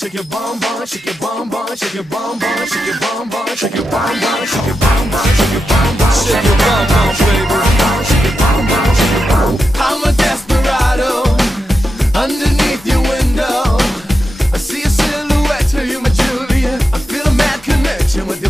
Shake your bum bum, shake your bum bum, shake your bum bum, shake your bum bum, shake your bum bum, shake your bum bum, shake your bum bum, shake your bum bum, baby. Shake your bum bum, shake your bum. I'm a desperado underneath your window. I see a silhouette of you, my Julia. I feel a mad connection with you.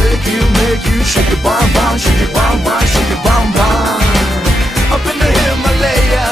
Take you, make you shake your bum bum, shake your bum bum, shake your bum bum. Up in the Himalaya,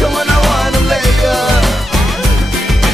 come on, I wanna lay ya.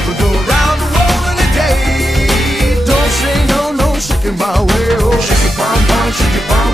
We'll go around the world in a day. Don't say no, no, shake it my way. Oh, shake your bum bum, shake your bum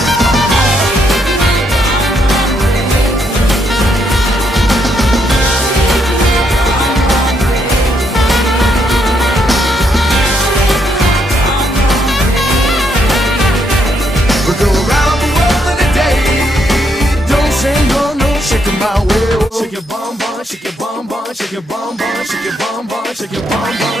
shake it my way. Shake your bum bum, shake your bum bum, shake your bum bum, shake your bum bum, shake your bum bum,